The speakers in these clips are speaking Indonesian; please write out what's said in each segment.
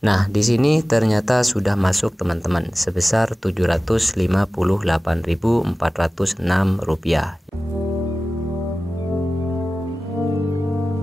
Nah, di sini ternyata sudah masuk teman-teman sebesar Rp758.406.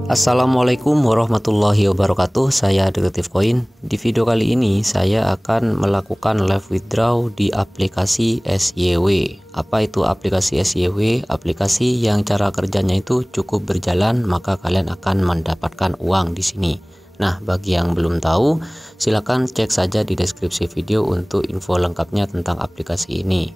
Assalamualaikum warahmatullahi wabarakatuh Saya Detektif Koin Di video kali ini saya akan melakukan live withdraw di aplikasi SYW Apa itu aplikasi SYW? Aplikasi yang cara kerjanya itu cukup berjalan maka kalian akan mendapatkan uang di sini Nah bagi yang belum tahu silahkan cek saja di deskripsi video untuk info lengkapnya tentang aplikasi ini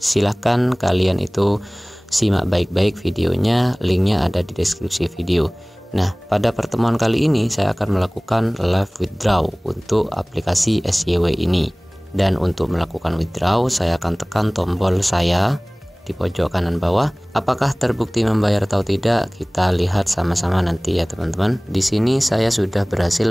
Silahkan kalian itu simak baik-baik videonya linknya ada di deskripsi video Nah, pada pertemuan kali ini saya akan melakukan live withdraw untuk aplikasi SYW ini. Dan untuk melakukan withdraw, saya akan tekan tombol saya di pojok kanan bawah. Apakah terbukti membayar atau tidak? Kita lihat sama-sama nanti ya, teman-teman. Di sini saya sudah berhasil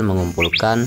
mengumpulkan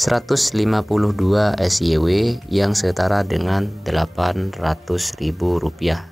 152 SYW yang setara dengan Rp800.000,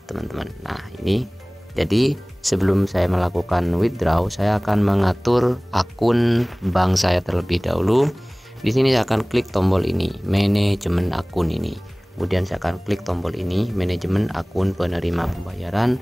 teman-teman. Nah, ini jadi sebelum saya melakukan withdraw saya akan mengatur akun bank saya terlebih dahulu. Di sini saya akan klik tombol ini manajemen akun ini. Kemudian saya akan klik tombol ini manajemen akun penerima pembayaran.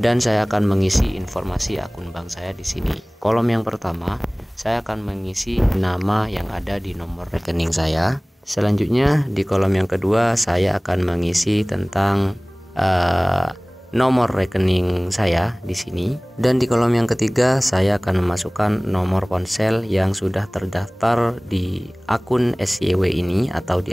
Dan saya akan mengisi informasi akun bank saya di sini. Kolom yang pertama saya akan mengisi nama yang ada di nomor rekening saya. Selanjutnya di kolom yang kedua saya akan mengisi tentang uh, nomor rekening saya di sini. Dan di kolom yang ketiga saya akan memasukkan nomor ponsel yang sudah terdaftar di akun SYW ini atau di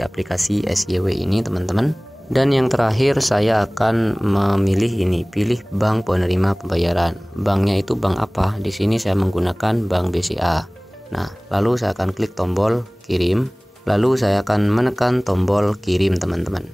aplikasi SYW ini teman-teman dan yang terakhir saya akan memilih ini pilih bank penerima pembayaran. Banknya itu bank apa? Di sini saya menggunakan bank BCA nah lalu saya akan klik tombol kirim. Lalu saya akan menekan tombol kirim teman-teman.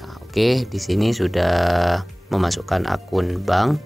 Nah oke di sini sudah memasukkan akun bank.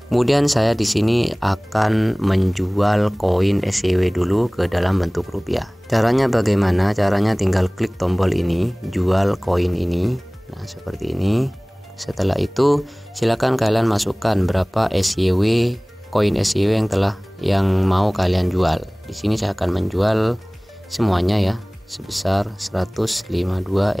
Kemudian saya di sini akan menjual koin SCW dulu ke dalam bentuk rupiah. Caranya bagaimana? Caranya tinggal klik tombol ini jual koin ini nah seperti ini. Setelah itu silakan kalian masukkan berapa SCW koin SCW yang telah yang mau kalian jual. Di sini saya akan menjual semuanya ya sebesar 152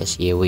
SYW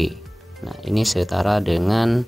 nah ini setara dengan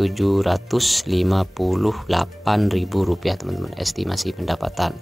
Rp758.000 teman-teman estimasi pendapatan.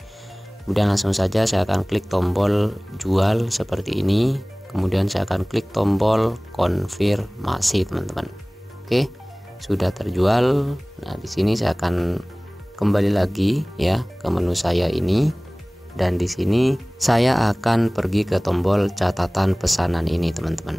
Kemudian langsung saja saya akan klik tombol jual seperti ini kemudian saya akan klik tombol konfirmasi teman-teman. Oke sudah terjual. Nah di sini saya akan kembali lagi ya ke menu saya ini. Dan di sini saya akan pergi ke tombol catatan pesanan ini teman-teman.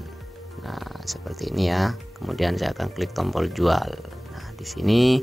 Nah seperti ini ya. Kemudian saya akan klik tombol jual. Nah di sini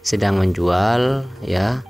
sedang menjual ya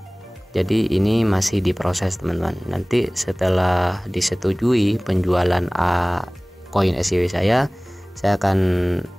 jadi ini masih diproses teman-teman nanti setelah disetujui penjualan A koin SCW saya saya akan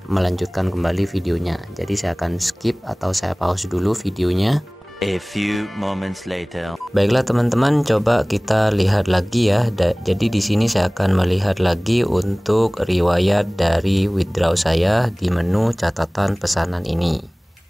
melanjutkan kembali videonya jadi saya akan skip atau saya pause dulu videonya A few moments later. Baiklah teman-teman, coba kita lihat lagi ya. Da jadi di sini saya akan melihat lagi untuk riwayat dari withdraw saya di menu catatan pesanan ini.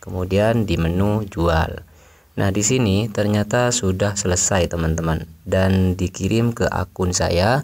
Kemudian di menu jual. Nah, di sini ternyata sudah selesai teman-teman dan dikirim ke akun saya.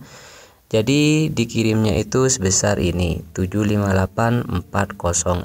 Jadi dikirimnya itu sebesar ini 758406.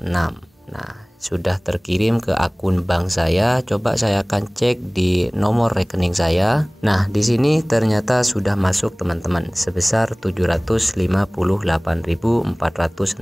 Nah, sudah terkirim ke akun bank saya. Coba saya akan cek di nomor rekening saya. Nah, di sini ternyata sudah masuk teman-teman sebesar Rp758.406.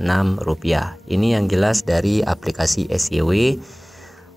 Ini yang jelas dari aplikasi SYW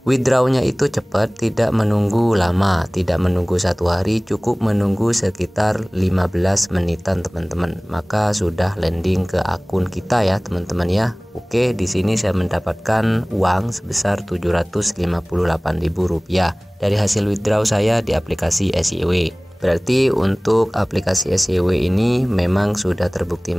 Withdrawnya itu cepat, tidak menunggu lama, tidak menunggu satu hari, cukup menunggu sekitar 15 menitan teman-teman. Maka sudah landing ke akun kita ya teman-teman ya. Oke, di sini saya mendapatkan uang sebesar Rp758.000 dari hasil withdraw saya di aplikasi SEW. Berarti untuk aplikasi SCW ini memang sudah terbukti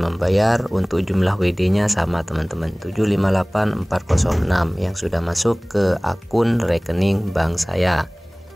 membayar untuk jumlah WD-nya sama teman-teman 758406 yang sudah masuk ke akun rekening bank saya.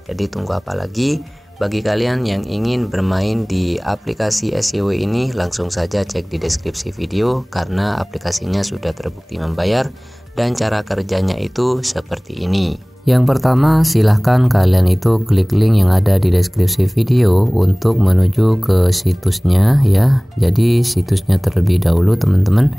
Jadi tunggu apa lagi? Bagi kalian yang ingin bermain di aplikasi SCW ini langsung saja cek di deskripsi video karena aplikasinya sudah terbukti membayar dan cara kerjanya itu seperti ini. Yang pertama, silahkan kalian itu klik link yang ada di deskripsi video untuk menuju ke situsnya ya. Jadi situsnya terlebih dahulu teman-teman,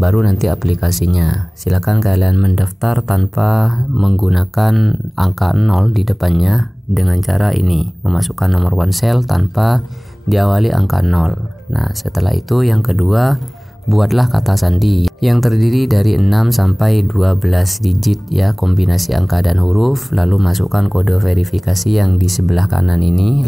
baru nanti aplikasinya. Silahkan kalian mendaftar tanpa menggunakan angka 0 di depannya dengan cara ini, memasukkan nomor ponsel tanpa diawali angka 0. Nah, setelah itu yang kedua, buatlah kata sandi yang terdiri dari 6 sampai 12 digit ya kombinasi angka dan huruf lalu masukkan kode verifikasi yang di sebelah kanan ini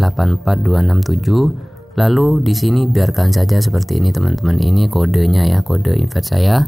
84267 lalu di sini biarkan saja seperti ini teman-teman. Ini kodenya ya kode invert saya.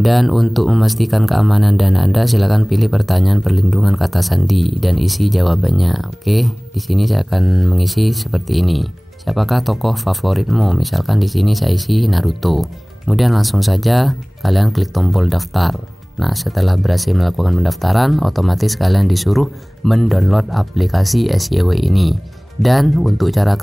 Dan untuk memastikan keamanan dana Anda silakan pilih pertanyaan perlindungan kata sandi dan isi jawabannya. Oke di sini saya akan mengisi seperti ini Siapakah tokoh favoritmu? Misalkan di sini saya isi Naruto. Kemudian langsung saja kalian klik tombol daftar. Nah, setelah berhasil melakukan pendaftaran, otomatis kalian disuruh mendownload aplikasi SYW ini. Dan untuk cara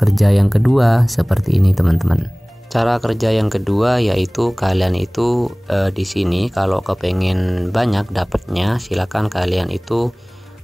kerja yang kedua seperti ini, teman-teman. Cara kerja yang kedua yaitu kalian itu e, di sini kalau kepengen banyak dapatnya, silakan kalian itu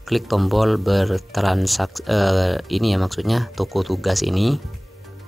klik tombol bertransaksi uh, ini ya maksudnya toko tugas ini.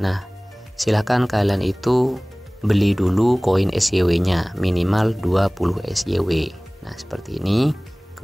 Nah silahkan kalian itu beli dulu koin SYW nya minimal 20 SYW nah seperti ini.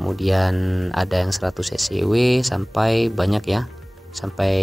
Kemudian ada yang 100 SYW sampai banyak ya. Sampai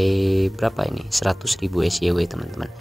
berapa ini? 100.000 SYW teman-teman.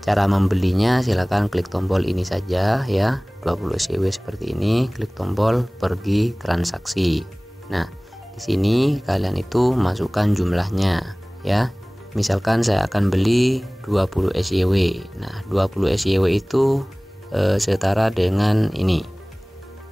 Cara membelinya silahkan klik tombol ini saja ya. 20 SYW seperti ini. Klik tombol pergi transaksi. Nah di sini kalian itu masukkan jumlahnya ya. Misalkan saya akan beli 20 SYW nah 20 SYW itu e, setara dengan ini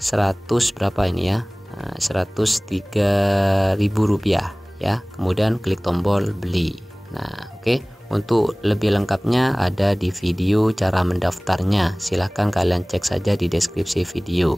100 berapa ini ya? Nah, 103 ribu rupiah ya. Kemudian klik tombol beli. Nah oke. Okay. untuk lebih lengkapnya ada di video cara mendaftarnya. Silahkan kalian cek saja di deskripsi video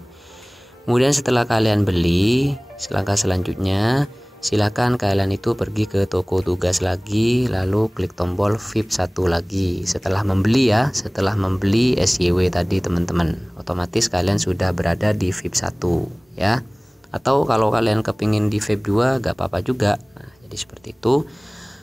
kemudian setelah kalian beli Selangkah selanjutnya, silakan kalian itu pergi ke toko tugas lagi lalu klik tombol VIP 1 lagi. Setelah membeli ya setelah membeli SYW tadi teman-teman otomatis kalian sudah berada di VIP 1 ya. Atau kalau kalian kepingin di VIP 2 gak apa-apa juga. Nah, jadi seperti itu.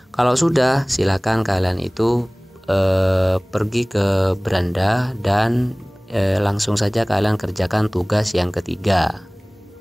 Kalau sudah silakan kalian itu eh, pergi ke beranda dan eh, langsung saja kalian kerjakan tugas yang ketiga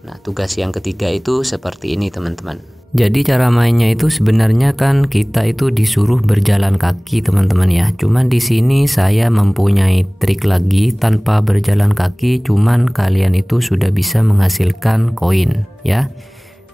Nah, tugas yang ketiga itu seperti ini, teman-teman. Jadi cara mainnya itu sebenarnya kan kita itu disuruh berjalan kaki teman-teman ya. Cuman di sini saya mempunyai trik lagi tanpa berjalan kaki cuman kalian itu sudah bisa menghasilkan koin ya.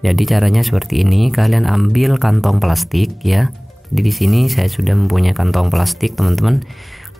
Jadi caranya seperti ini, kalian ambil kantong plastik ya. Jadi di sini saya sudah mempunyai kantong plastik teman-teman.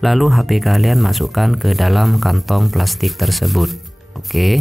Lalu HP kalian masukkan ke dalam kantong plastik tersebut. Oke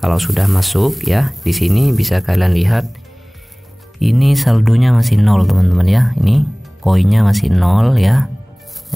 kalau sudah masuk ya di sini bisa kalian lihat. Ini saldonya masih nol teman-teman ya. Ini koinnya masih nol ya.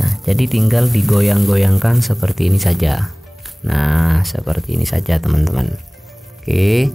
Nah jadi tinggal digoyang-goyangkan seperti ini saja. Nah seperti ini saja teman-teman. Oke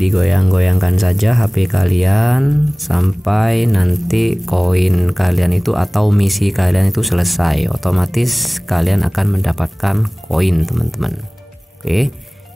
digoyang-goyangkan saja HP kalian sampai nanti koin kalian itu atau misi kalian itu selesai. Otomatis kalian akan mendapatkan koin teman-teman. Oke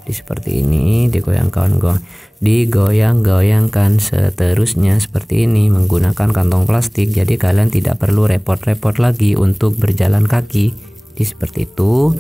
di seperti ini digoyangkan go digoyang-goyangkan seterusnya seperti ini menggunakan kantong plastik. Jadi kalian tidak perlu repot-repot lagi untuk berjalan kaki. Di seperti itu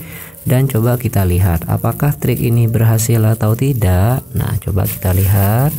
dan coba kita lihat apakah trik ini berhasil atau tidak? Nah coba kita lihat.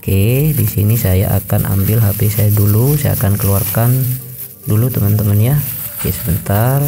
Oke di sini saya akan ambil HP saya dulu. Saya akan keluarkan dulu teman-teman ya. Oke sebentar.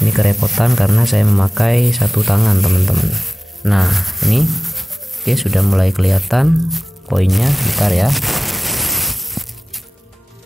Ini kerepotan karena saya memakai satu tangan teman-teman. Nah ini. Oke sudah mulai kelihatan koinnya bentar ya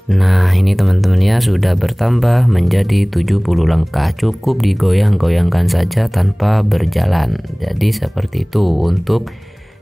Nah ini teman-teman ya sudah bertambah menjadi 70 langkah cukup digoyang-goyangkan saja tanpa berjalan jadi seperti itu untuk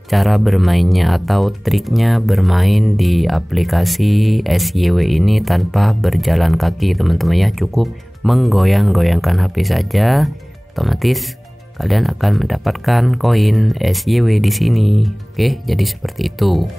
cara bermainnya atau triknya bermain di aplikasi SYW ini tanpa berjalan kaki teman-teman ya cukup menggoyang-goyangkan HP saja otomatis kalian akan mendapatkan koin SYW di sini. Oke, jadi seperti itu.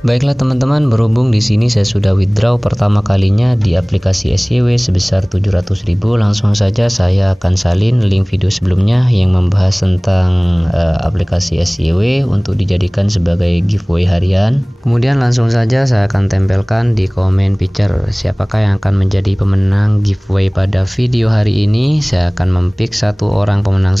Baiklah teman-teman, berhubung di sini saya sudah withdraw pertama kalinya di aplikasi SYW sebesar 700.000, langsung saja saya akan salin link video sebelumnya yang membahas tentang uh, aplikasi SYW untuk dijadikan sebagai giveaway harian. Kemudian langsung saja saya akan tempelkan di komen picture siapakah yang akan menjadi pemenang giveaway pada video hari ini. Saya akan mempick satu orang pemenang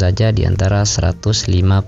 saja di antara 152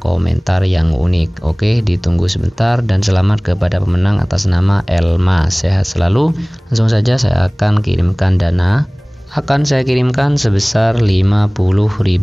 komentar yang unik. Oke, ditunggu sebentar dan selamat selamat kepada pemenang atas nama Elma. Sehat selalu. Langsung saja saya akan kirimkan dana. Akan saya kirimkan sebesar Rp50.000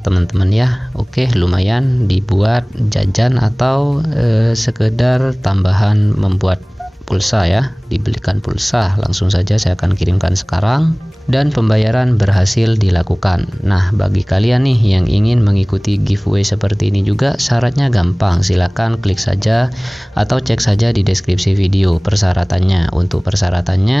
teman-teman ya. Oke, lumayan dibuat jajan atau e, sekedar tambahan membuat pulsa ya. Dibelikan pulsa. Langsung saja saya akan kirimkan sekarang dan pembayaran berhasil dilakukan. Nah, bagi kalian nih yang ingin mengikuti giveaway seperti ini juga syaratnya gampang. Silahkan klik saja atau cek saja di deskripsi video persyaratannya. Untuk persyaratannya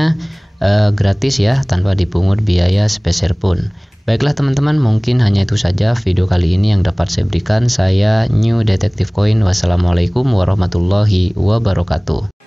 eh, gratis ya, tanpa dipungut biaya sepeser pun. Baiklah teman-teman, mungkin hanya itu saja video kali ini yang dapat saya berikan. Saya New Detective Coin. Wassalamualaikum warahmatullahi wabarakatuh.